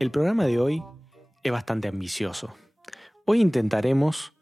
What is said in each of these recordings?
El programa de hoy es bastante ambicioso. Hoy intentaremos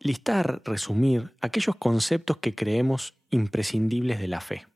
listar, resumir aquellos conceptos que creemos imprescindibles de la fe.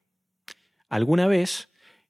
Alguna vez,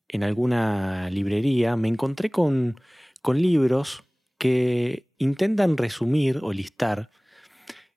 en alguna librería, me encontré con, con libros que intentan resumir o listar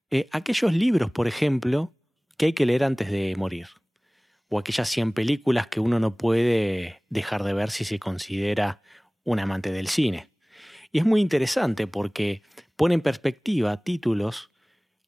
eh, aquellos libros, por ejemplo, que hay que leer antes de morir. O aquellas 100 películas que uno no puede dejar de ver si se considera un amante del cine. Y es muy interesante porque pone en perspectiva títulos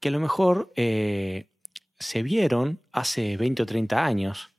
que a lo mejor eh, se vieron hace 20 o 30 años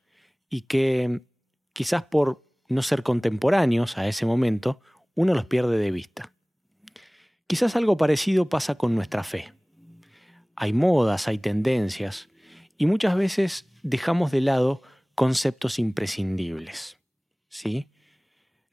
y que quizás por no ser contemporáneos a ese momento, uno los pierde de vista. Quizás algo parecido pasa con nuestra fe. Hay modas, hay tendencias, y muchas veces dejamos de lado conceptos imprescindibles. ¿Sí?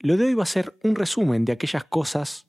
Lo de hoy va a ser un resumen de aquellas cosas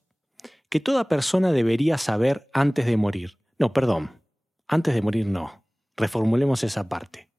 que toda persona debería saber antes de morir. No, perdón, antes de morir no. Reformulemos esa parte.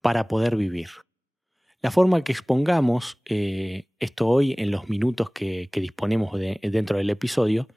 Para poder vivir. La forma que expongamos eh, esto hoy en los minutos que, disponemos dentro del episodio,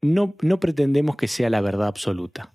no, no pretendemos que sea la verdad absoluta,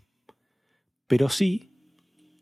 pero sí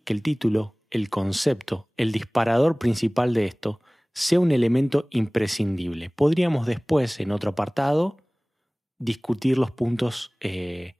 que el título, el concepto, el disparador principal de esto, sea un elemento imprescindible. Podríamos después, en otro apartado, discutir los puntos, eh,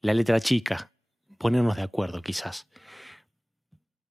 la letra chica, ponernos de acuerdo quizás.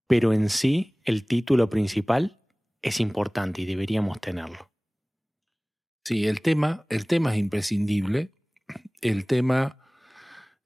Pero en sí, el título principal es importante y deberíamos tenerlo. Sí, el tema, el tema es imprescindible. El tema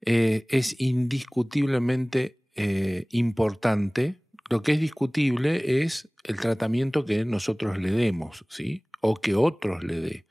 eh, es indiscutiblemente eh, importante. Lo que es discutible es el tratamiento que nosotros le demos, ¿sí? O que otros le dé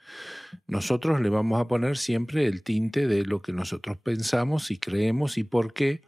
nosotros le vamos a poner siempre el tinte de lo que nosotros pensamos y creemos y por qué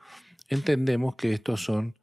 entendemos que estos son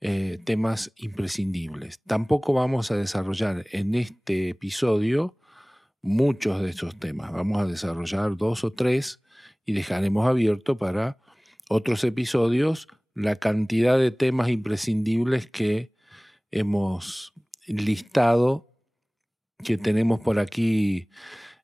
eh, temas imprescindibles. Tampoco vamos a desarrollar en este episodio muchos de esos temas. Vamos a desarrollar dos o tres y dejaremos abierto para otros episodios la cantidad de temas imprescindibles que hemos listado, que tenemos por aquí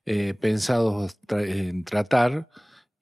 eh, pensados en tratar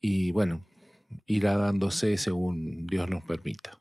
y bueno, irá dándose según Dios nos permita.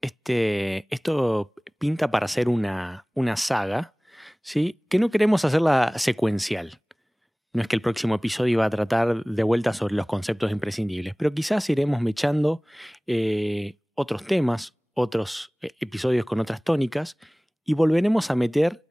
Este, esto pinta para hacer una, una saga, ¿sí? que no queremos hacerla secuencial. No es que el próximo episodio va a tratar de vuelta sobre los conceptos imprescindibles, pero quizás iremos mechando eh, otros temas, otros eh, episodios con otras tónicas, y volveremos a meter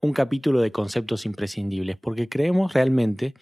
un capítulo de conceptos imprescindibles, porque creemos realmente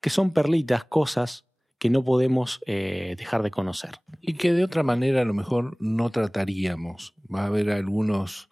que son perlitas, cosas que no podemos eh, dejar de conocer. Y que de otra manera a lo mejor no trataríamos. Va a haber algunos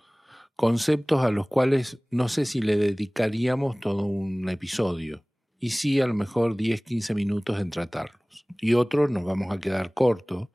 conceptos a los cuales no sé si le dedicaríamos todo un episodio. Y sí, a lo mejor 10, 15 minutos en tratarlos. Y otros nos vamos a quedar cortos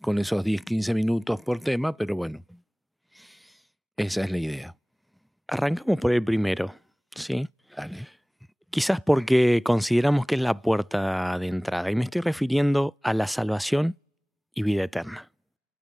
con esos 10, 15 minutos por tema, pero bueno, esa es la idea. Arrancamos por el primero, ¿sí? Quizás porque consideramos que es la puerta de entrada, y me estoy refiriendo a la salvación y vida eterna.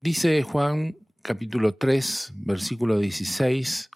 Dice Juan capítulo 3, versículo 16,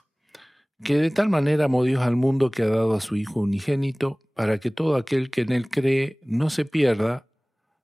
que de tal manera amó Dios al mundo que ha dado a su Hijo unigénito, para que todo aquel que en él cree no se pierda,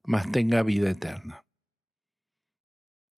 mas tenga vida eterna.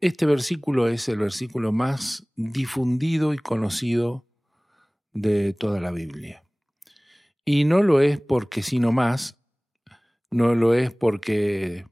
Este versículo es el versículo más difundido y conocido de toda la Biblia. Y no lo es porque sino más, no lo es porque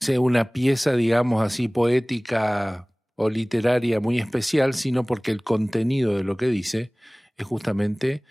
sea una pieza, digamos así, poética o literaria muy especial, sino porque el contenido de lo que dice es justamente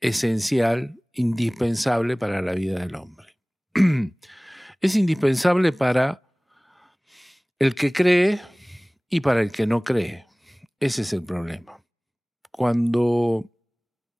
esencial, indispensable para la vida del hombre. es indispensable para el que cree y para el que no cree. Ese es el problema cuando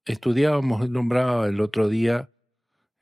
estudiábamos, nombraba el otro día,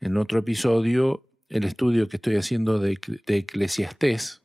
en otro episodio, el estudio que estoy haciendo de, de Eclesiastés.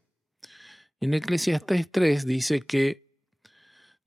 En Eclesiastés 3 dice que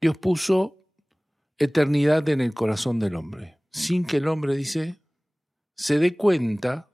Dios puso eternidad en el corazón del hombre, sin que el hombre, dice, se dé cuenta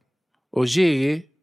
o llegue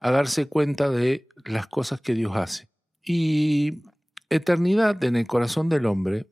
a darse cuenta de las cosas que Dios hace. Y eternidad en el corazón del hombre,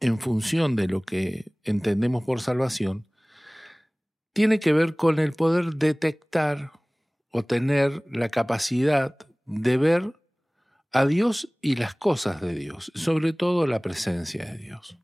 en función de lo que entendemos por salvación, tiene que ver con el poder detectar o tener la capacidad de ver a Dios y las cosas de Dios, sobre todo la presencia de Dios.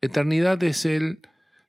Eternidad es el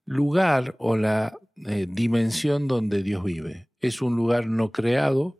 lugar o la eh, dimensión donde Dios vive. Es un lugar no creado,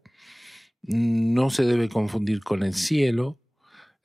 no se debe confundir con el cielo.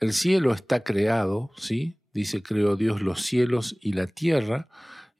El cielo está creado, ¿sí? Dice, creó Dios los cielos y la tierra,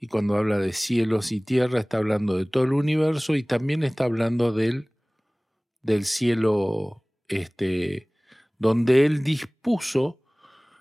y cuando habla de cielos y tierra está hablando de todo el universo y también está hablando del, del cielo este, donde Él dispuso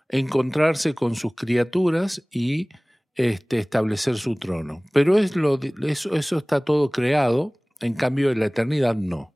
encontrarse con sus criaturas y este, establecer su trono. Pero eso, eso está todo creado, en cambio en la eternidad no.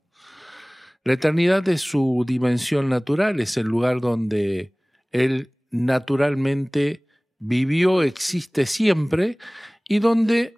La eternidad es su dimensión natural, es el lugar donde Él naturalmente vivió, existe siempre y donde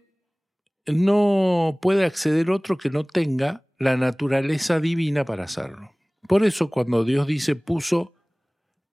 no puede acceder otro que no tenga la naturaleza divina para hacerlo. Por eso cuando Dios dice puso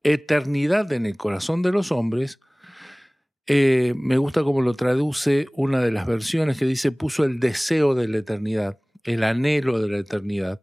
eternidad en el corazón de los hombres, eh, me gusta como lo traduce una de las versiones que dice puso el deseo de la eternidad, el anhelo de la eternidad,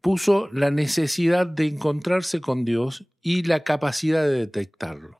puso la necesidad de encontrarse con Dios y la capacidad de detectarlo.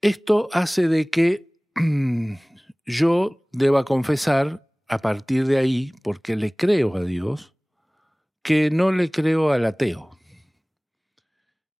Esto hace de que yo deba confesar a partir de ahí, porque le creo a Dios, que no le creo al ateo.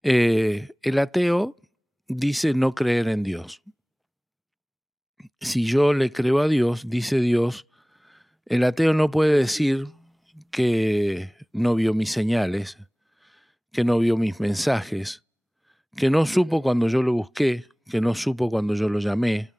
Eh, el ateo dice no creer en Dios. Si yo le creo a Dios, dice Dios, el ateo no puede decir que no vio mis señales, que no vio mis mensajes, que no supo cuando yo lo busqué, que no supo cuando yo lo llamé.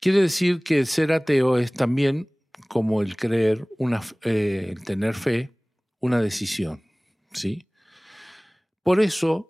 Quiere decir que el ser ateo es también como el creer, eh, el tener fe, una decisión. ¿sí? Por eso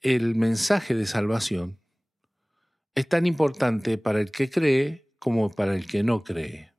el mensaje de salvación es tan importante para el que cree como para el que no cree,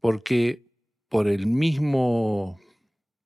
porque por el mismo,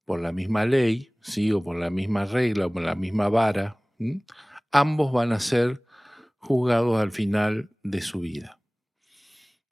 por la misma ley, sí, o por la misma regla, o por la misma vara, ambos van a ser juzgados al final de su vida.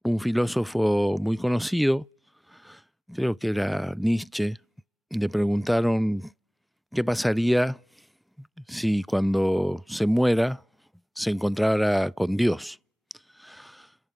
Un filósofo muy conocido, creo que era Nietzsche, le preguntaron qué pasaría si cuando se muera se encontrara con Dios.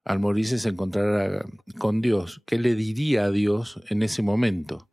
Al morirse se encontrara con Dios. ¿Qué le diría a Dios en ese momento?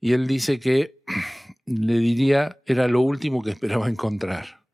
Y él dice que le diría, era lo último que esperaba encontrar.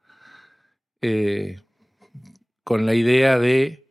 Eh, con la idea de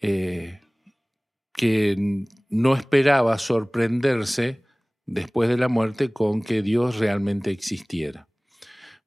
eh, que no esperaba sorprenderse después de la muerte con que Dios realmente existiera.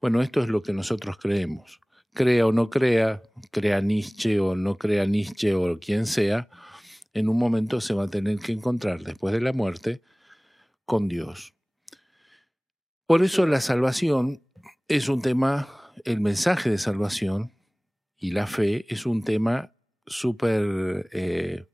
Bueno, esto es lo que nosotros creemos. Crea o no crea, crea Nietzsche o no crea Nietzsche o quien sea, en un momento se va a tener que encontrar después de la muerte con Dios. Por eso la salvación es un tema, el mensaje de salvación y la fe es un tema súper eh,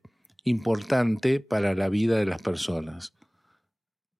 importante para la vida de las personas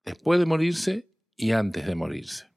después de morirse y antes de morirse.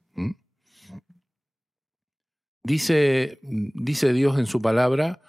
Dice, dice Dios en su palabra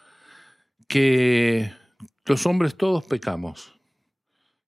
que los hombres todos pecamos.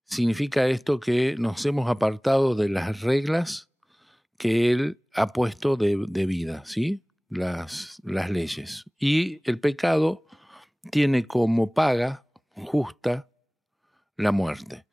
Significa esto que nos hemos apartado de las reglas que Él ha puesto de, vida, ¿sí? Las, las leyes. Y el pecado tiene como paga justa la muerte.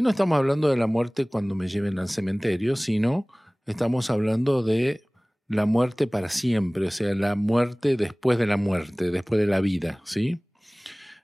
Y no estamos hablando de la muerte cuando me lleven al cementerio, sino estamos hablando de la muerte para siempre, o sea, la muerte después de la muerte, después de la vida, ¿sí?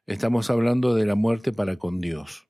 Estamos hablando de la muerte para con Dios,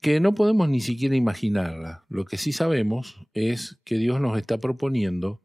que no podemos ni siquiera imaginarla. Lo que sí sabemos es que Dios nos está proponiendo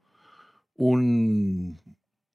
un,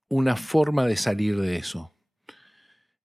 una forma de salir de eso.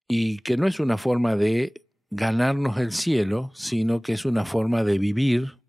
y que no es una forma de ganarnos el cielo, sino que es una forma de vivir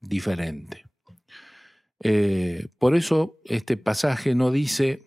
diferente. Eh, por eso este pasaje no dice,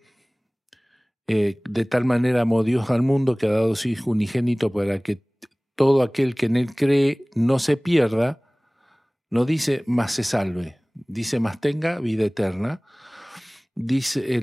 eh, de tal manera amó Dios al mundo que ha dado su Hijo unigénito para que todo aquel que en él cree no se pierda, no dice más se salve, dice más tenga vida eterna. Dice eh,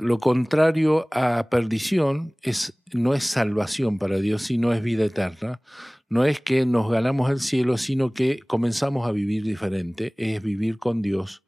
lo contrario a perdición es, no es salvación para Dios, sino es vida eterna. No es que nos ganamos el cielo, sino que comenzamos a vivir diferente, es vivir con Dios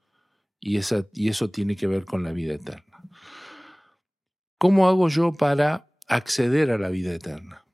y, esa, y eso tiene que ver con la vida eterna. ¿Cómo hago yo para acceder a la vida eterna?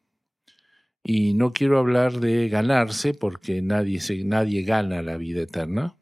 Y no quiero hablar de ganarse, porque nadie, nadie gana la vida eterna,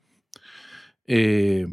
eh,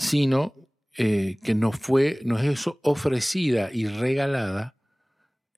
sino eh, que nos, fue, nos es ofrecida y regalada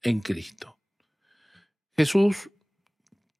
en Cristo. Jesús,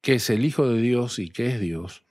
que es el Hijo de Dios y que es Dios,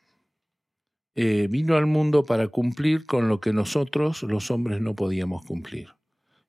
eh, vino al mundo para cumplir con lo que nosotros los hombres no podíamos cumplir.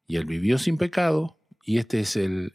Y él vivió sin pecado, y este es el,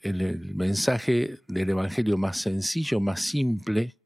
mensaje del Evangelio más sencillo, más simple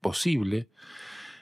posible.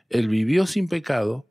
Él vivió sin pecado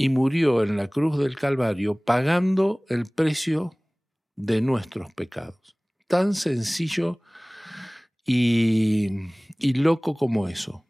y murió en la cruz del Calvario pagando el precio de nuestros pecados. Tan sencillo y, y loco como eso.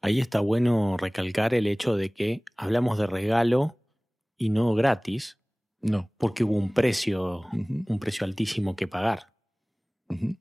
Ahí está bueno recalcar el hecho de que hablamos de regalo y no gratis. No. Porque hubo un precio, un precio altísimo que pagar.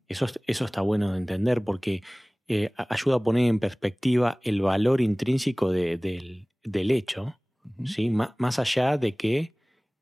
eso, eso, está bueno de entender porque eh, ayuda a poner en perspectiva el valor intrínseco del, hecho, ¿sí? más, allá de que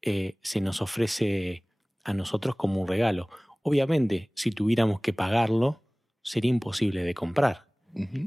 eh, se nos ofrece a nosotros como un regalo. Obviamente, si tuviéramos que pagarlo, sería imposible de comprar.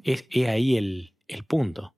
es, es, ahí el, el punto.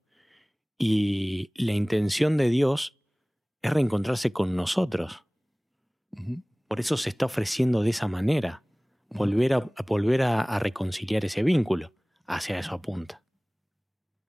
Y la intención de Dios es reencontrarse con nosotros. Por eso se está ofreciendo de esa manera, volver, a, volver a, reconciliar ese vínculo. Hacia eso apunta.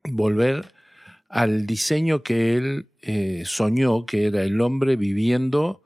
Volver al diseño que él eh, soñó, que era el hombre viviendo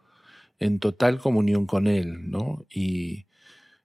en total comunión con él, ¿no? Y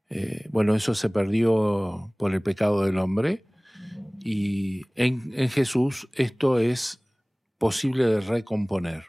eh, bueno, eso se perdió por el pecado del hombre, y en, Jesús esto es posible de recomponer.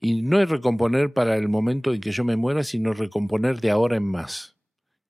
Y no es recomponer para el momento en que yo me muera, sino recomponer de ahora en más.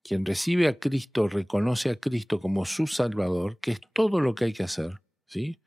Quien recibe a Cristo reconoce a Cristo como su Salvador, que es todo lo que hay que hacer. ¿sí?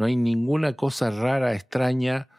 No hay ninguna cosa rara, extraña,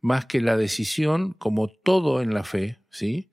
más que la decisión, como todo en la fe, ¿sí?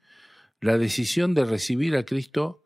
la decisión de recibir a Cristo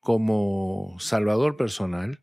como Salvador personal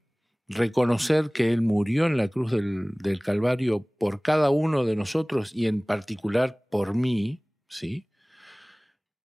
reconocer que Él murió en la cruz del, Calvario por cada uno de nosotros y en particular por mí, ¿sí?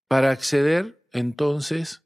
Para acceder entonces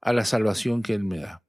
a la salvación que Él me da.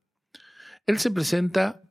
Él se presenta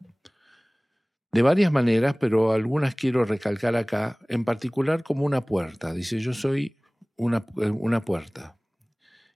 de varias maneras, pero algunas quiero recalcar acá, en particular como una puerta. Dice, yo soy una, una puerta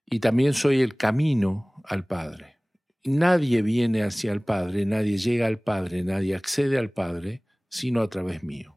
y también soy el camino al Padre. Nadie viene hacia el Padre, nadie llega al Padre, nadie accede al Padre, sino a través mío.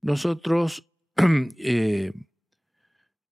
Nosotros, eh,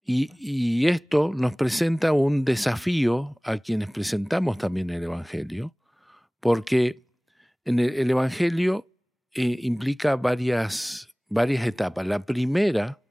y, esto nos presenta un desafío a quienes presentamos también el Evangelio, porque en el, Evangelio eh, implica varias, varias etapas. La primera,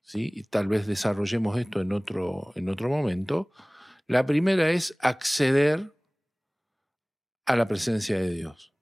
¿sí? y tal vez desarrollemos esto en otro, en otro momento, la primera es acceder a la presencia de Dios,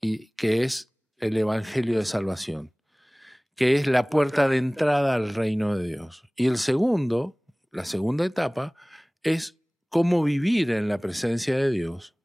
y que es el Evangelio de Salvación, que es la puerta de entrada al reino de Dios. Y el segundo, la segunda etapa, es cómo vivir en la presencia de Dios,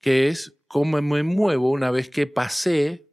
que es cómo me muevo una vez que pasé,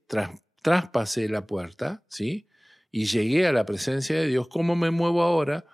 traspasé la puerta, ¿sí? Y llegué a la presencia de Dios, cómo me muevo ahora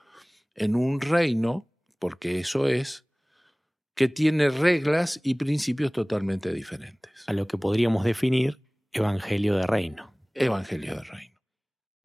en un reino porque eso es, que tiene reglas y principios totalmente diferentes. A lo que podríamos definir Evangelio de Reino. Evangelio de Reino.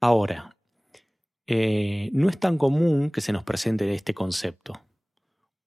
Ahora, eh, no es tan común que se nos presente este concepto.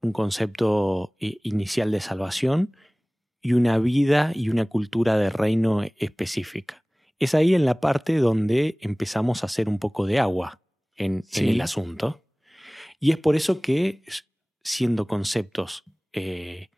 Un concepto inicial de salvación y una vida y una cultura de reino específica. Es ahí en la parte donde empezamos a hacer un poco de agua en el asunto. Y es por eso que siendo conceptos eh,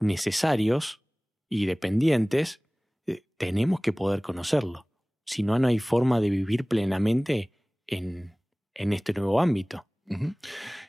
necesarios y dependientes, eh, tenemos que poder conocerlo. Si no, no hay forma de vivir plenamente en, en este nuevo ámbito.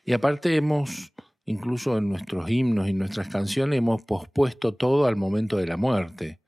Y aparte hemos, incluso en nuestros himnos y nuestras canciones, hemos pospuesto todo al momento de la muerte.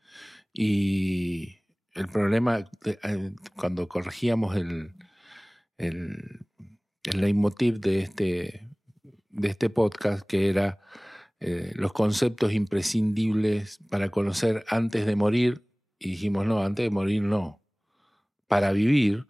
Y el problema, eh, cuando corregíamos el, el, leitmotiv de este, de este podcast, que era eh, los conceptos imprescindibles para conocer antes de morir, y dijimos, no, antes de morir no, para vivir,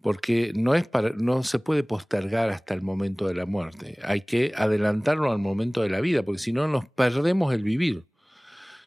porque no, es para, no se puede postergar hasta el momento de la muerte, hay que adelantarlo al momento de la vida, porque si no nos perdemos el vivir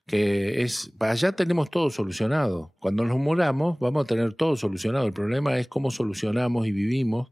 que es, allá tenemos todo solucionado. Cuando nos muramos vamos a tener todo solucionado. El problema es cómo solucionamos y vivimos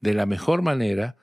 de la mejor manera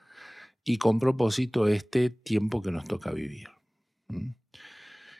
y con propósito este tiempo que nos toca vivir. ¿Mm?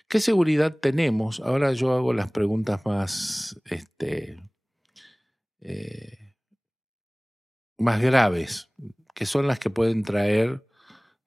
¿Qué seguridad tenemos? Ahora yo hago las preguntas más, este, eh, más graves, que son las que pueden traer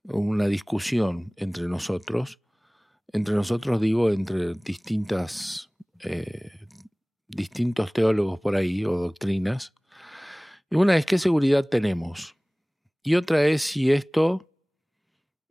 una discusión entre nosotros entre nosotros digo entre distintas, eh, distintos teólogos por ahí o doctrinas. Y una es qué seguridad tenemos. Y otra es si esto,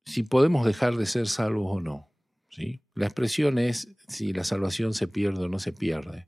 si podemos dejar de ser salvos o no. ¿sí? La expresión es si la salvación se pierde o no se pierde.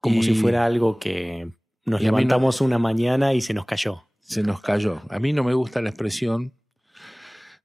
Como si fuera algo que nos levantamos una mañana y se nos cayó. Se nos cayó. A mí no me gusta la expresión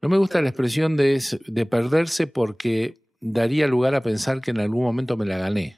no me gusta la expresión de, de perderse porque daría lugar a pensar que en algún momento me la gané.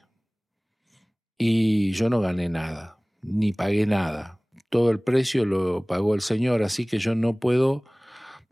Y yo no gané nada, ni pagué nada. Todo el precio lo pagó el Señor, así que yo no puedo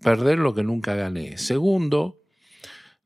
perder lo que nunca gané. Segundo,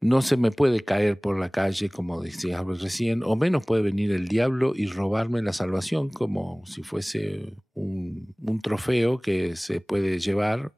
no se me puede caer por la calle, como decía recién, o menos puede venir el diablo y robarme la salvación, como si fuese un, trofeo que se puede llevar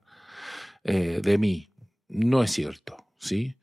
eh, de mí. No es cierto, ¿sí?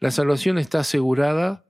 La salvación está asegurada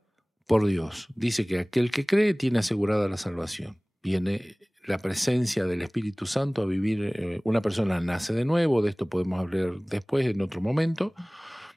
por Dios. Dice que aquel que cree tiene asegurada la salvación. Viene la presencia del Espíritu Santo a vivir. Eh, una persona nace de nuevo, de esto podemos hablar después, en otro momento.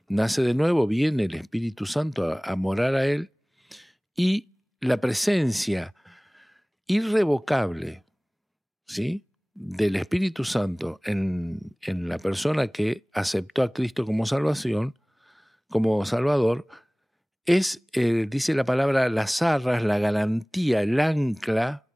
Nace de nuevo, viene el Espíritu Santo a, morar a él y la presencia irrevocable, ¿sí? del Espíritu Santo en, la persona que aceptó a Cristo como salvación, como Salvador, es, eh, dice la palabra, las arras, la garantía, el ancla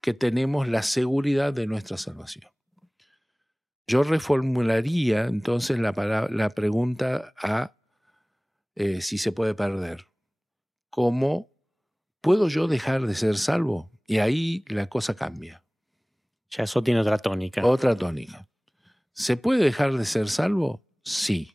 que tenemos la seguridad de nuestra salvación. Yo reformularía entonces la, la pregunta a eh, si se puede perder. ¿Cómo puedo yo dejar de ser salvo? Y ahí la cosa cambia. Ya eso tiene otra tónica. Otra tónica. ¿Se puede dejar de ser salvo? Sí.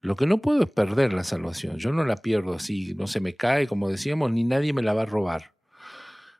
Lo que no puedo es perder la salvación. Yo no la pierdo así, no se me cae, como decíamos, ni nadie me la va a robar.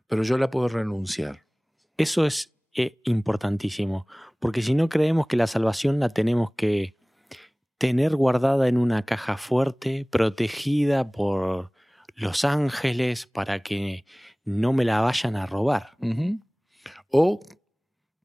Pero yo la puedo renunciar. Eso es eh, importantísimo, porque si no creemos que la salvación la tenemos que tener guardada en una caja fuerte, protegida por los ángeles para que no me la vayan a robar. O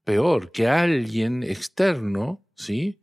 peor, que alguien externo, ¿sí?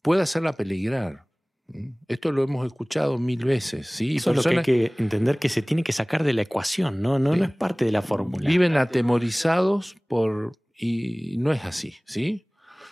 pueda hacerla peligrar. ¿Mm? Esto lo hemos escuchado mil veces. ¿sí? Eso es lo que hay que entender que se tiene que sacar de la ecuación, no, no, no es parte de la fórmula. Viven atemorizados por. Y no es así, ¿sí?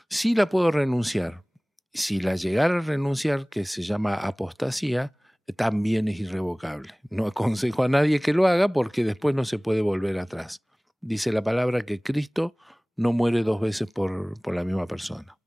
Sí la puedo renunciar. Si la llegara a renunciar, que se llama apostasía, también es irrevocable. No aconsejo a nadie que lo haga porque después no se puede volver atrás. Dice la palabra que Cristo no muere dos veces por, por la misma persona.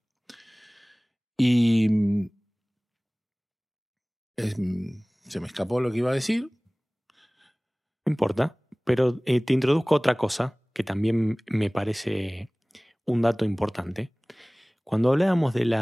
Y se me escapó lo que iba a decir. No importa, pero eh, te introduzco otra cosa que también me parece un dato importante. Cuando hablábamos del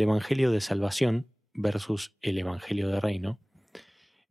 Evangelio de Salvación versus el Evangelio de Reino,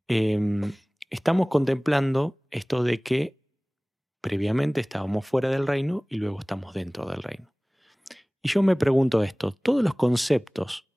em, estamos contemplando esto de que Previamente estábamos fuera del reino y luego estamos dentro del reino. Y yo me pregunto esto, ¿todos los conceptos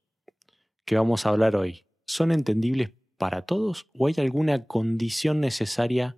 que vamos a hablar hoy son entendibles para todos o hay alguna condición necesaria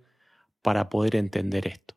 para poder entender esto?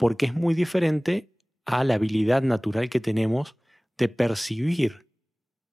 Porque es muy diferente a la habilidad natural que tenemos de percibir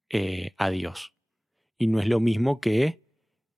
eh, a Dios. Y no es lo mismo que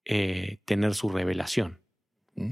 eh, tener su revelación. ¿Mm?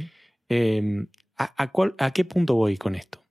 Eh, ¿a, a cuál- a qué punto voy con esto?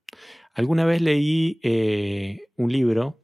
Alguna vez leí eh, un libro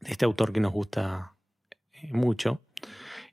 de este autor que nos gusta mucho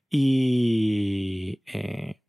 y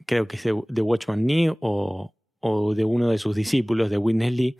creo que es de, de Watchman Nee o, o de uno de sus discípulos, de Witness Lee,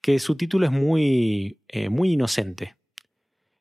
que su título es muy, eh, muy inocente.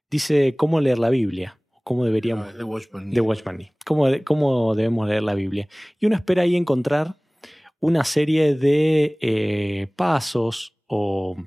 Dice cómo leer la Biblia, cómo deberíamos... The Watchman. De Watchman Nee. ¿Cómo, cómo debemos leer la Biblia? Y uno espera ahí encontrar una serie de eh, pasos o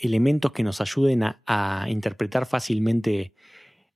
elementos que nos ayuden a, a interpretar fácilmente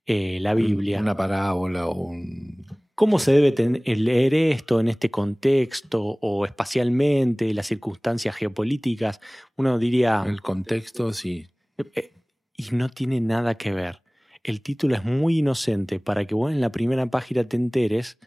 eh, la Biblia. Una parábola o un. ¿Cómo se debe ten- leer esto en este contexto o espacialmente, las circunstancias geopolíticas? Uno diría... El contexto, sí. Eh, Y no tiene nada que ver. El título es muy inocente para que vos en la primera página te enteres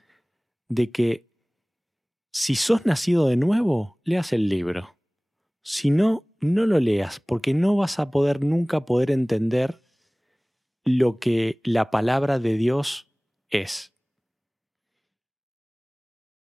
de que si sos nacido de nuevo, leas el libro. Si no, no lo leas, porque no vas a poder nunca poder entender lo que la palabra de Dios es.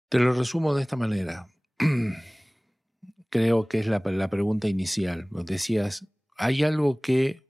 Te lo resumo de esta manera. Creo que es la, la pregunta inicial. Decías, ¿hay algo que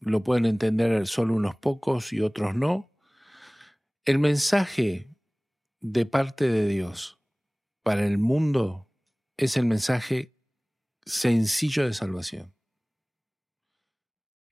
lo pueden entender solo unos pocos y otros no? El mensaje de parte de Dios para el mundo es el mensaje sencillo de salvación.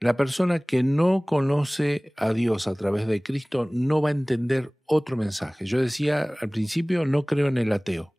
La persona que no conoce a Dios a través de Cristo no va a entender otro mensaje. Yo decía al principio, no creo en el ateo.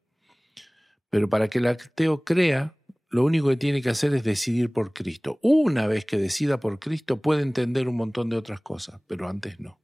Pero para que el ateo crea, lo único que tiene que hacer es decidir por Cristo. Una vez que decida por Cristo, puede entender un montón de otras cosas, pero antes no.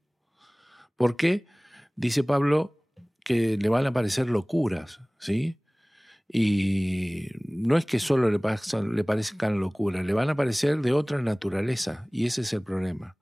¿Por qué? Dice Pablo que le van a parecer locuras, ¿sí? Y no es que solo le, pasan- le parezcan locuras, le van a parecer de otra naturaleza. Y ese es el problema.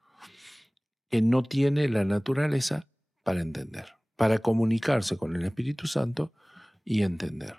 Que no tiene la naturaleza para entender, para comunicarse con el Espíritu Santo y entender.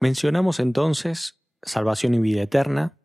Mencionamos entonces salvación y vida eterna.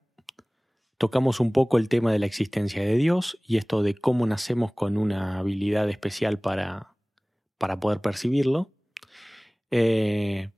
Tocamos un poco el tema de la existencia de Dios y esto de cómo nacemos con una habilidad especial para, para poder percibirlo. Eh,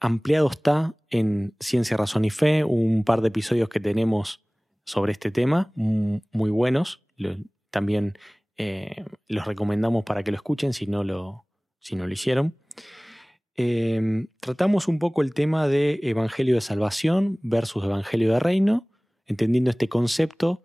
ampliado está en Ciencia, Razón y Fe, un par de episodios que tenemos sobre este tema, muy buenos. También eh, los recomendamos para que lo escuchen si no lo, si no lo hicieron. Eh, tratamos un poco el tema de Evangelio de Salvación versus Evangelio de Reino, entendiendo este concepto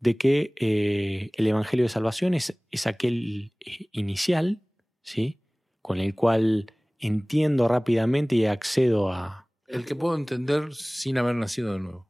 de que eh, el Evangelio de Salvación es, es aquel eh, inicial, ¿sí? con el cual entiendo rápidamente y accedo a... El que puedo entender sin haber nacido de nuevo.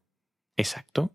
Exacto.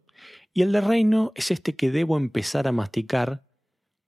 Y el de reino es este que debo empezar a masticar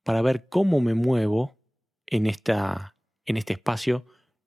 para ver cómo me muevo en, esta, en este espacio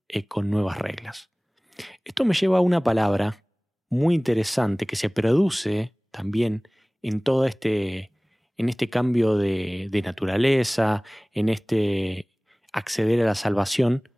eh, con nuevas reglas. Esto me lleva a una palabra muy interesante que se produce también en todo este, en este cambio de, de naturaleza, en este acceder a la salvación,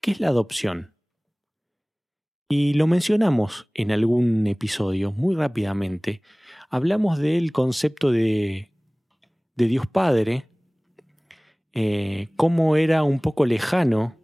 que es la adopción. Y lo mencionamos en algún episodio muy rápidamente. Hablamos del concepto de, Dios Padre, eh, cómo era un poco lejano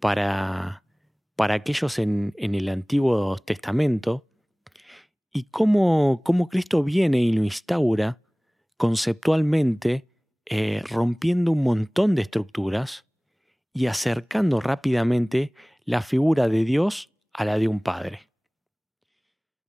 para, para aquellos en, en el Antiguo Testamento y cómo, cómo Cristo viene y lo instaura conceptualmente, eh, rompiendo un montón de estructuras y acercando rápidamente la figura de Dios a la de un padre.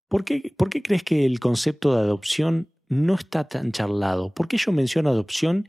¿Por qué, por qué crees que el concepto de adopción no está tan charlado? ¿Por qué yo menciono adopción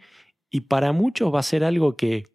y para muchos va a ser algo que...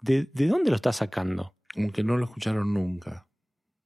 ¿De, de dónde lo está sacando? Aunque no lo escucharon nunca.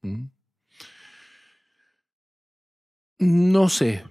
¿Mm? No sé.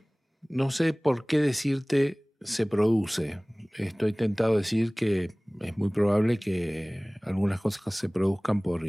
No sé por qué decirte se produce. Estoy tentado a decir que es muy probable que algunas cosas se produzcan por,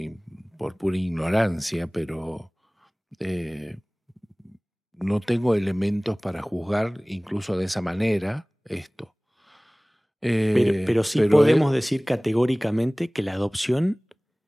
por pura ignorancia, pero eh, no tengo elementos para juzgar incluso de esa manera esto. Eh, Pero, pero sí pero podemos decir categóricamente que la adopción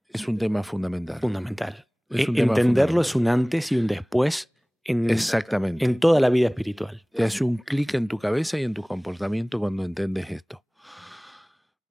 es un tema fundamental. fundamental. Es un E- tema Entenderlo fundamental. es un antes y un después en, Exactamente. en toda la vida espiritual. Te hace un clic en tu cabeza y en tu comportamiento cuando entiendes esto.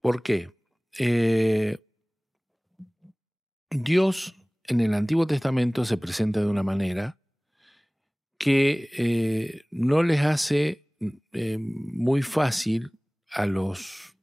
¿Por qué? Eh, Dios en el Antiguo Testamento se presenta de una manera que eh, no les hace eh, muy fácil a los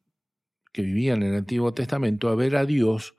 que vivían en el Antiguo Testamento a ver a Dios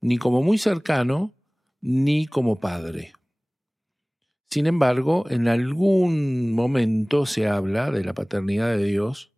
ni como muy cercano ni como padre. Sin embargo, en algún momento se habla de la paternidad de Dios,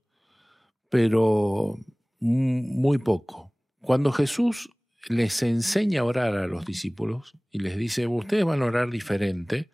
pero muy poco. Cuando Jesús les enseña a orar a los discípulos y les dice, ustedes van a orar diferente,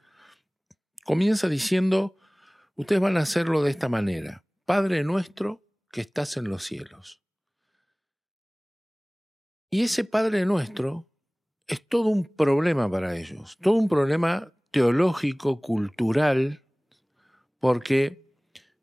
comienza diciendo, ustedes van a hacerlo de esta manera. Padre nuestro que estás en los cielos. Y ese Padre nuestro es todo un problema para ellos, todo un problema teológico, cultural, porque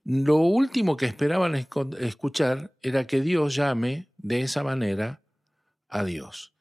lo último que esperaban escuchar era que Dios llame de esa manera a Dios.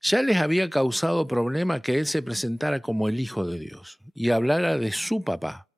Ya les había causado problema que Él se presentara como el Hijo de Dios y hablara de su papá,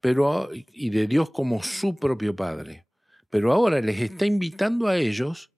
pero, y de Dios como su propio Padre. Pero ahora les está invitando a ellos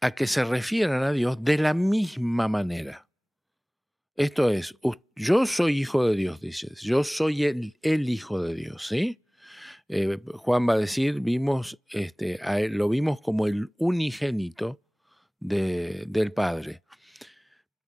a que se refieran a Dios de la misma manera. Esto es, yo soy hijo de Dios, dices, yo soy el, hijo de Dios, ¿sí? Eh, Juan va a decir, vimos, este, lo vimos como el unigénito del Padre.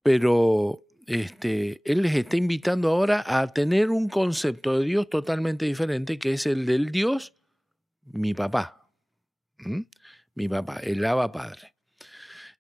Pero este, Él les está invitando ahora a tener un concepto de Dios totalmente diferente, que es el del Dios, mi papá. Mi papá, el Aba Padre.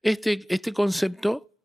Este, este concepto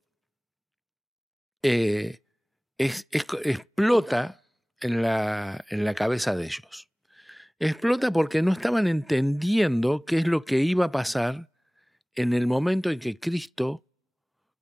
eh, explota en la, en la cabeza de ellos. Explota porque no estaban entendiendo qué es lo que iba a pasar en el momento en que Cristo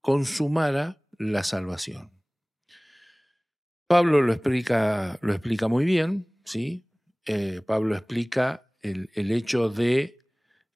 consumara la salvación. Pablo lo explica, lo explica muy bien, ¿sí? Eh, Pablo explica el, el hecho de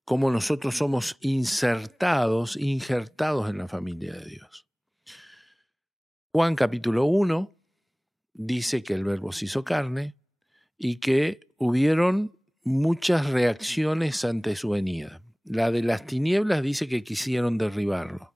cómo nosotros somos insertados, injertados en la familia de Dios. Juan capítulo 1 dice que el verbo se hizo carne y que hubieron muchas reacciones ante su venida. La de las tinieblas dice que quisieron derribarlo.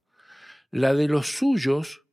La de los suyos,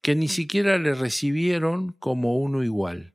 que ni siquiera le recibieron como uno igual.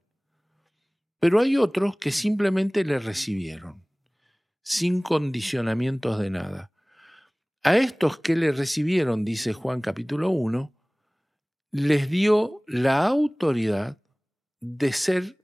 Pero hay otros que simplemente le recibieron sin condicionamientos de nada. A estos que le recibieron, dice Juan capítulo 1, les dio la autoridad de ser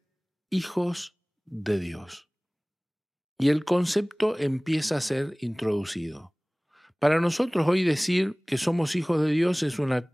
hijos de Dios. Y el concepto empieza a ser introducido. Para nosotros hoy decir que somos hijos de Dios es una,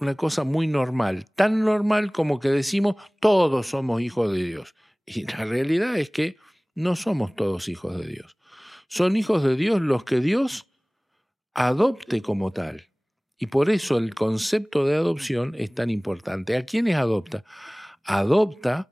una cosa muy normal, tan normal como que decimos todos somos hijos de Dios. Y la realidad es que no somos todos hijos de Dios. Son hijos de Dios los que Dios adopte como tal. Y por eso el concepto de adopción es tan importante. ¿A quiénes adopta? Adopta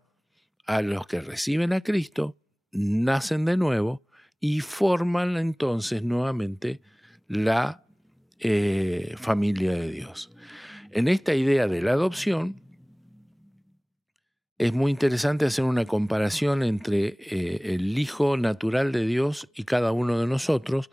a los que reciben a Cristo, nacen de nuevo y forman entonces nuevamente la eh, familia de Dios. En esta idea de la adopción, es muy interesante hacer una comparación entre eh, el Hijo natural de Dios y cada uno de nosotros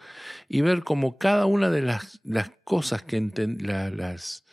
y ver cómo cada una de las, cosas que las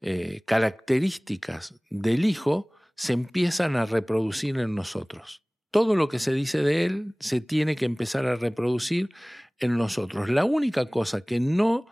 eh, características del Hijo se empiezan a reproducir en nosotros. Todo lo que se dice de Él se tiene que empezar a reproducir en nosotros. La única cosa que no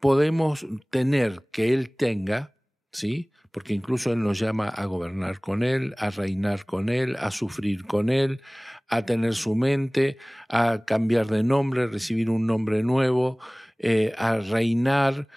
podemos tener que Él tenga, ¿sí? Porque incluso Él nos llama a gobernar con Él, a reinar con Él, a sufrir con Él, a tener su mente, a cambiar de nombre, recibir un nombre nuevo, eh, a reinar,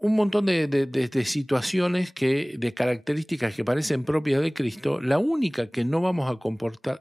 un montón de, situaciones que, de características que parecen propias de Cristo, la única que no vamos a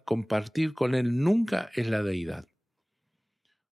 compartir con Él nunca es la deidad.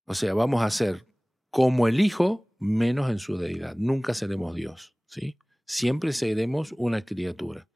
O sea, vamos a ser como el Hijo, menos en su deidad. Nunca seremos Dios. ¿sí? Siempre seremos una criatura.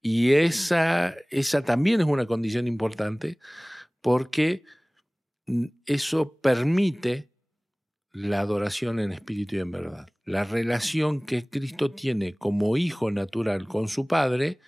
Y esa, esa también es una condición importante porque eso permite la adoración en espíritu y en verdad. La relación que Cristo tiene como hijo natural con su Padre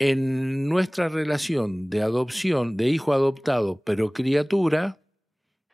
en nuestra relación de adopción, de hijo adoptado, pero criatura,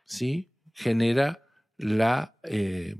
¿sí? genera la, eh,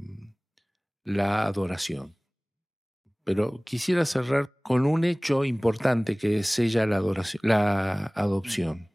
la adoración. Pero quisiera cerrar con un hecho importante que es ella la, adopción.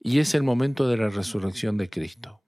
Y es el momento de la resurrección de Cristo.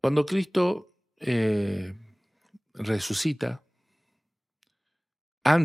Cuando Cristo eh, resucita,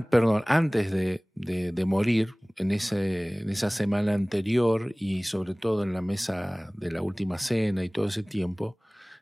perdón, antes de, morir, en esa semana anterior y sobre todo en la mesa de la última cena y todo ese tiempo,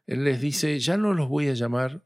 Él les dice, ya no los voy a llamar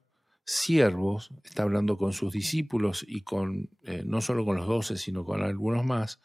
siervos, está hablando con sus discípulos y con, eh, no solo con los doce, sino con algunos más,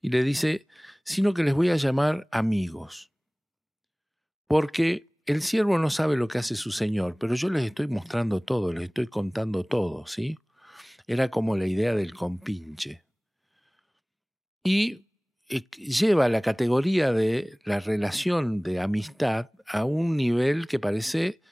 y le dice, sino que les voy a llamar amigos, porque el siervo no sabe lo que hace su señor, pero yo les estoy mostrando todo, les estoy contando todo, ¿sí? Era como la idea del compinche. Y eh, lleva la categoría de la relación de amistad a un nivel que parece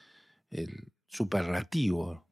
superlativo.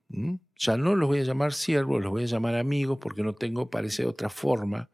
Ya no los voy a llamar siervos, los voy a llamar amigos porque no tengo, parece, otra forma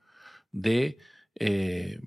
de, eh,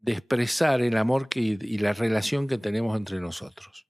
de expresar el amor que, y la relación que tenemos entre nosotros.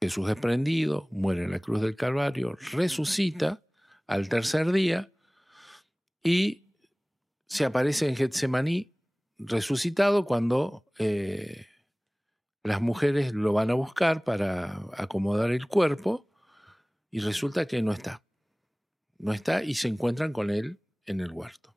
Jesús es prendido, muere en la cruz del Calvario, resucita al tercer día y se aparece en Getsemaní resucitado cuando eh, las mujeres lo van a buscar para acomodar el cuerpo y resulta que no está. No está y se encuentran con él en el huerto.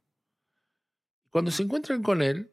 Cuando se encuentran con él,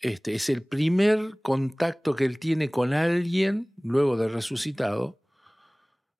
este es el primer contacto que él tiene con alguien luego de resucitado.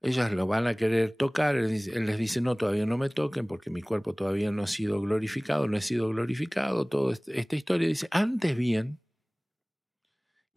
Ellas lo van a querer tocar, él, les dice, no, todavía no me toquen porque mi cuerpo todavía no ha sido glorificado, no he sido glorificado, toda esta historia dice, antes bien,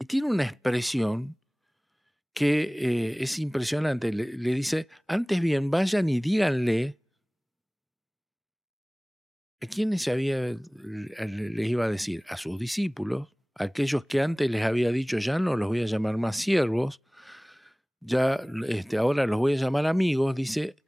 y tiene una expresión que eh, es impresionante, le, le dice, antes bien, vayan y díganle ¿A quiénes había, les iba a decir? A sus discípulos, aquellos que antes les había dicho ya no los voy a llamar más siervos, ya este, ahora los voy a llamar amigos, dice,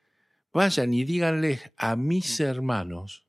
vayan y díganles a mis hermanos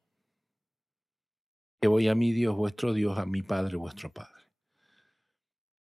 que voy a mi Dios vuestro Dios, a mi Padre vuestro Padre.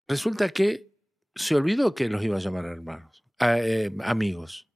Resulta que se olvidó que los iba a llamar hermanos, eh, amigos.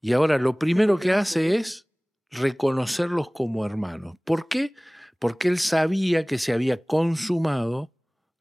Y ahora lo primero que hace es reconocerlos como hermanos. ¿Por qué? Porque él sabía que se había consumado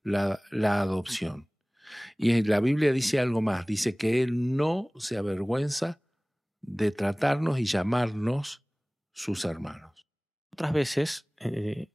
la, la adopción. Y la Biblia dice algo más, dice que él no se avergüenza de tratarnos y llamarnos sus hermanos. Otras veces eh,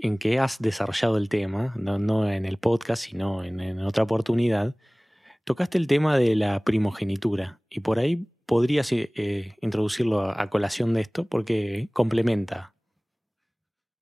en que has desarrollado el tema, no, en el podcast, sino en, otra oportunidad, tocaste el tema de la primogenitura y por ahí podrías eh, introducirlo a, colación de esto porque complementa.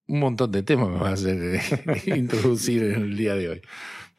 Un montón de temas me vas a hacer eh, introducir en el día de hoy.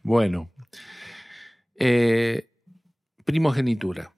Bueno, eh, primogenitura.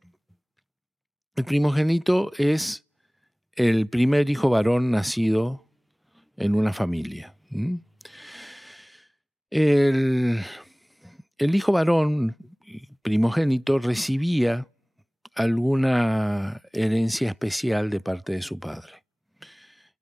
El primogenito es el primer hijo varón nacido en una familia. El, el hijo varón primogénito recibía alguna herencia especial de parte de su padre.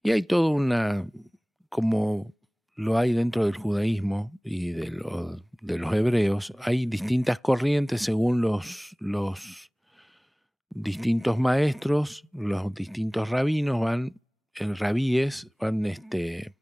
Y hay toda una, como lo hay dentro del judaísmo y de, de los hebreos, hay distintas corrientes según los, los distintos maestros, los distintos rabinos van, en rabíes, van este,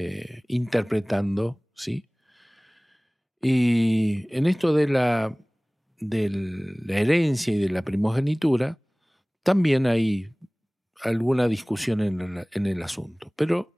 eh, interpretando, ¿sí? Y en esto de la de la herencia y de la primogenitura, también hay alguna discusión en, el asunto. Pero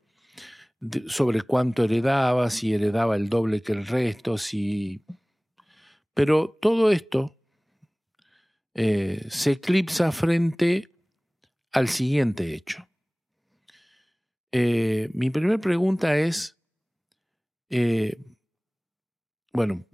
sobre cuánto heredaba, si heredaba el doble que el resto, si... Pero todo esto eh, se eclipsa frente al siguiente hecho. Eh, mi primera pregunta es, eh, bueno,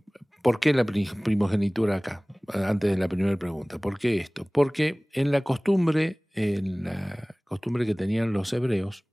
¿Por qué la primogenitura acá? Antes de la primera pregunta. ¿Por qué esto? Porque en la costumbre, en la costumbre que tenían los hebreos,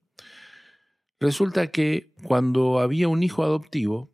resulta que cuando había un hijo adoptivo,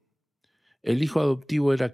el hijo adoptivo era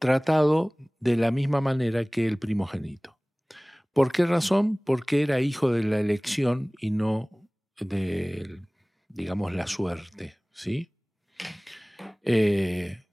tratado de la misma manera que el primogénito. ¿Por qué razón? Porque era hijo de la elección y no de, digamos, la suerte. ¿sí? Eh,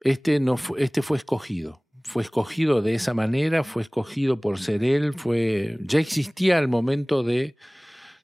este, no fue, este fue escogido. Fue escogido de esa manera, fue escogido por ser él, fue, ya existía al momento de,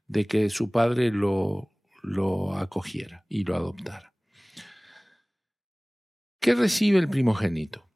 de que su padre lo, lo acogiera y lo adoptara. ¿Qué recibe el primogénito?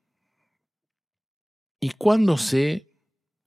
¿Y cuándo se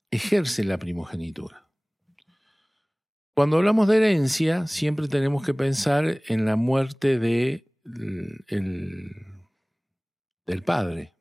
ejerce la primogenitura? Cuando hablamos de herencia, siempre tenemos que pensar en la muerte de del padre.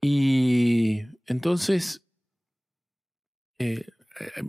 Y entonces, eh,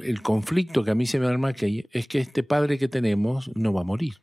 el conflicto que a mí se me arma aquí es que este padre que tenemos no va a morir.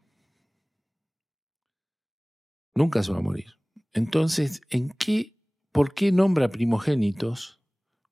Nunca se va a morir. Entonces, ¿en qué, por qué nombra primogénitos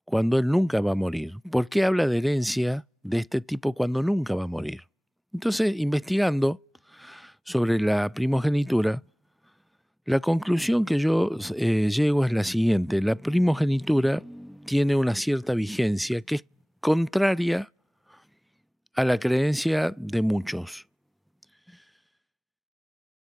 cuando él nunca va a morir? ¿Por qué habla de herencia de este tipo cuando nunca va a morir? Entonces, investigando sobre la primogenitura, la conclusión que yo eh, llego es la siguiente. La primogenitura tiene una cierta vigencia que es contraria a la creencia de muchos.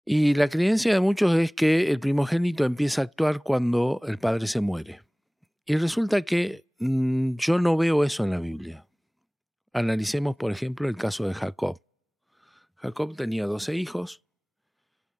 Y la creencia de muchos es que el primogénito empieza a actuar cuando el padre se muere. Y resulta que mm, yo no veo eso en la Biblia. Analicemos, por ejemplo, el caso de Jacob. Jacob tenía doce hijos,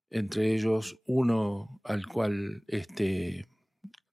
entre ellos uno al cual este,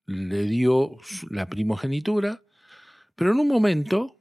le dio la primogenitura, pero en un momento,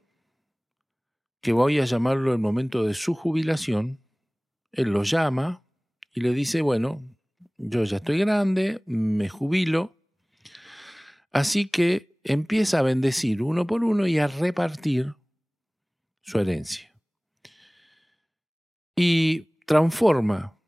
que voy a llamarlo el momento de su jubilación, él lo llama y le dice, bueno, yo ya estoy grande, me jubilo, así que empieza a bendecir uno por uno y a repartir su herencia. Y transforma,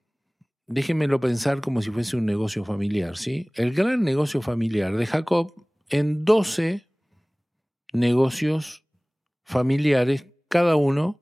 déjenmelo pensar como si fuese un negocio familiar, ¿sí? El gran negocio familiar de Jacob en 12 negocios familiares, cada uno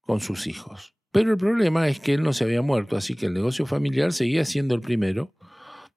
con sus hijos. Pero el problema es que él no se había muerto, así que el negocio familiar seguía siendo el primero,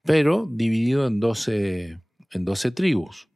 pero dividido en 12, en 12 tribus.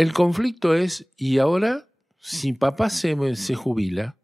El conflicto es, ¿y ahora si papá se, se jubila,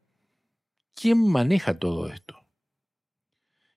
quién maneja todo esto?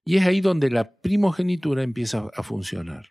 Y es ahí donde la primogenitura empieza a funcionar.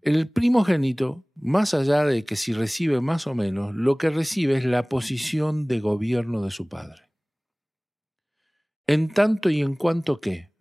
El primogénito, más allá de que si recibe más o menos, lo que recibe es la posición de gobierno de su padre. En tanto y en cuanto que,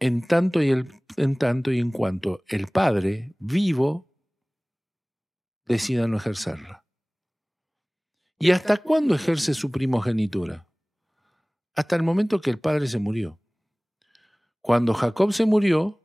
en tanto y, en tanto y en cuanto el padre vivo decida no ejercerla. ¿Y hasta cuándo ejerce su primogenitura? Hasta el momento que el padre se murió. Cuando Jacob se murió,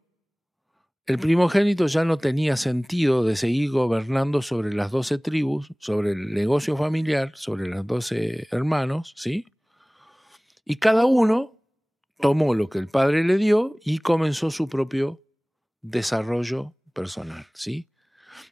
el primogénito ya no tenía sentido de seguir gobernando sobre las doce tribus, sobre el negocio familiar, sobre los doce hermanos, ¿sí? Y cada uno tomó lo que el padre le dio y comenzó su propio desarrollo personal, ¿sí?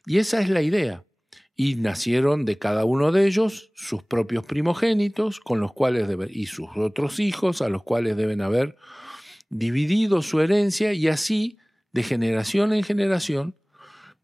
Y esa es la idea. Y nacieron de cada uno de ellos sus propios primogénitos, con los cuales y sus otros hijos, a los cuales deben haber dividido su herencia y así de generación en generación,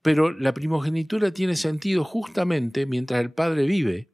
pero la primogenitura tiene sentido justamente mientras el padre vive,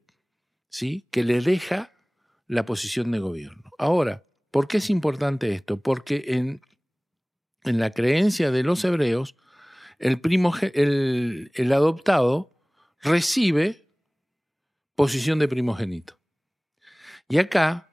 ¿sí? que le deja la posición de gobierno. Ahora, ¿por qué es importante esto? Porque en, en la creencia de los hebreos, el, el, el adoptado recibe posición de primogénito. Y acá,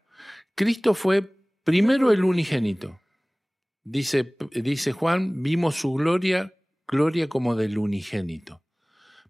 Cristo fue primero el unigénito, Dice, dice Juan, vimos su gloria, gloria como del unigénito.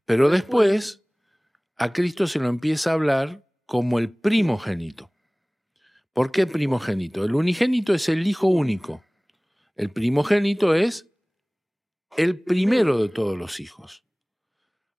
Pero después a Cristo se lo empieza a hablar como el primogénito. ¿Por qué primogénito? El unigénito es el hijo único. El primogénito es el primero de todos los hijos.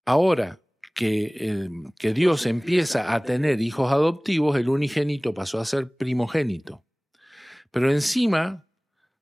Ahora que, eh, que Dios empieza a tener hijos adoptivos, el unigénito pasó a ser primogénito. Pero encima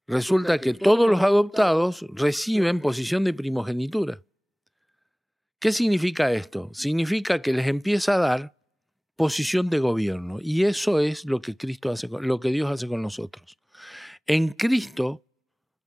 resulta que todos los adoptados reciben posición de primogenitura. ¿Qué significa esto? Significa que les empieza a dar posición de gobierno y eso es lo que Cristo hace lo que Dios hace con nosotros. En Cristo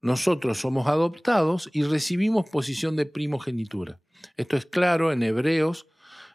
nosotros somos adoptados y recibimos posición de primogenitura. Esto es claro en Hebreos,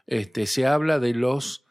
este, se habla de los,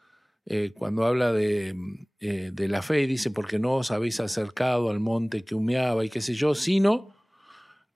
eh, cuando habla de, eh, de, la fe, dice, porque no os habéis acercado al monte que humeaba y qué sé yo, sino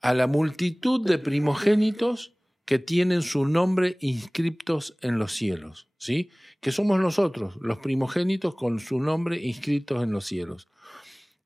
a la multitud de primogénitos que tienen su nombre inscriptos en los cielos, ¿sí? Que somos nosotros, los primogénitos con su nombre inscritos en los cielos,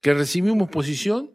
que recibimos posición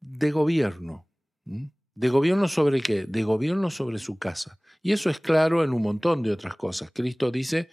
de gobierno. ¿De gobierno sobre qué? De gobierno sobre su casa. Y eso es claro en un montón de otras cosas. Cristo dice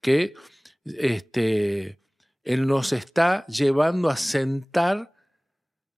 que este, Él nos está llevando a sentar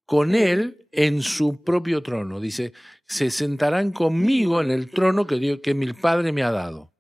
con Él en su propio trono. Dice, se sentarán conmigo en el trono que, que mi Padre me ha dado.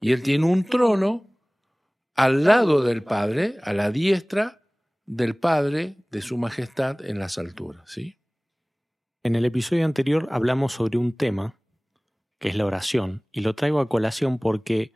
Y Él tiene un trono al lado del Padre, a la diestra del Padre de su majestad en las alturas. ¿sí? En el episodio anterior hablamos sobre un tema, que es la oración, y lo traigo a colación porque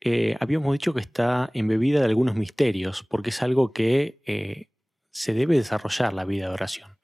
eh, habíamos dicho que está embebida de algunos misterios, porque es algo que eh, se debe desarrollar la vida de oración.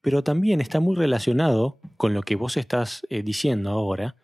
Pero también está muy relacionado con lo que vos estás eh, diciendo ahora,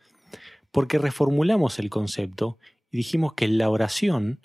porque reformulamos el concepto y dijimos que la oración,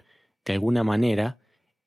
de alguna manera,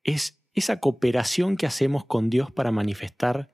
es esa cooperación que hacemos con Dios para manifestar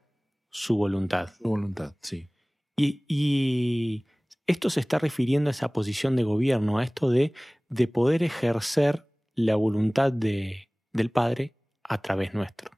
su voluntad. Su voluntad, sí. Y, esto se está refiriendo a esa posición de gobierno, a esto de, de poder ejercer la voluntad de, del Padre a través nuestro.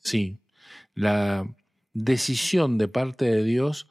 Sí, la decisión de parte de Dios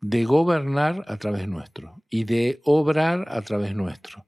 de gobernar a través nuestro y de obrar a través nuestro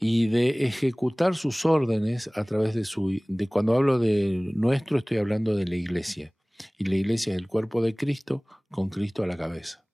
y de ejecutar sus órdenes a través de su... De cuando hablo de nuestro estoy hablando de la iglesia. Y la iglesia es el cuerpo de Cristo con Cristo a la cabeza.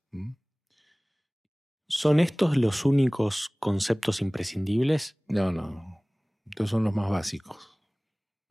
¿Son estos los únicos conceptos imprescindibles? No, no. Estos son los más básicos.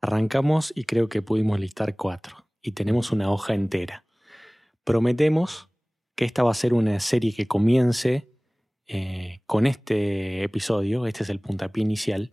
Arrancamos y creo que pudimos listar cuatro. Y tenemos una hoja entera. Prometemos que esta va a ser una serie que comience eh, con este episodio, este es el puntapié inicial,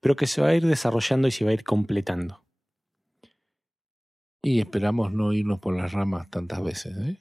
pero que se va a ir desarrollando y se va a ir completando. Y esperamos no irnos por las ramas tantas veces. ¿eh?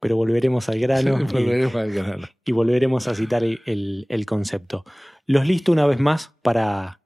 Pero volveremos al grano, volveremos y, al grano. y, volveremos a citar el, concepto. Los listo una vez más para,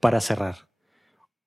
para cerrar.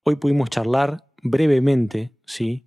Hoy pudimos charlar brevemente ¿sí?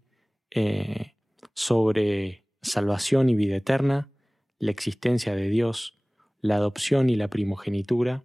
Eh, sobre salvación y vida eterna, la existencia de Dios, la adopción y la primogenitura,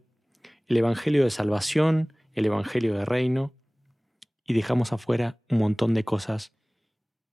el Evangelio de salvación, el Evangelio de reino, y dejamos afuera un montón de cosas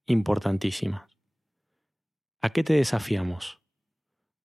importantísimas. ¿A qué te desafiamos?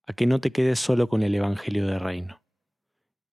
A que no te quedes solo con el Evangelio de reino.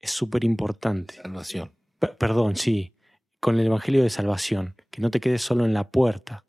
Es súper importante. Salvación. perdón, sí, con el Evangelio de salvación, que no te quedes solo en la puerta.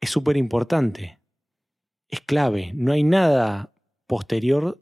Es súper importante. Es clave. No hay nada posterior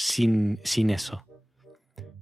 sin, sin eso.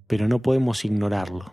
Pero no podemos ignorarlo.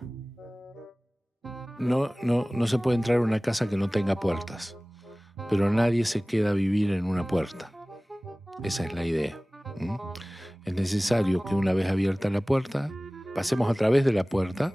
No, no, no se puede entrar a una casa que no tenga puertas, pero nadie se queda a vivir en una puerta. Esa es la idea. Es necesario que una vez abierta la puerta, pasemos a través de la puerta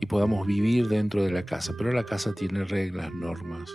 y podamos vivir dentro de la casa. Pero la casa tiene reglas, normas,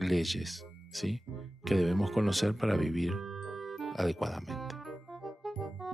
leyes, ¿sí? que debemos conocer para vivir adecuadamente.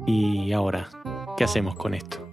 Y ahora, ¿qué hacemos con esto?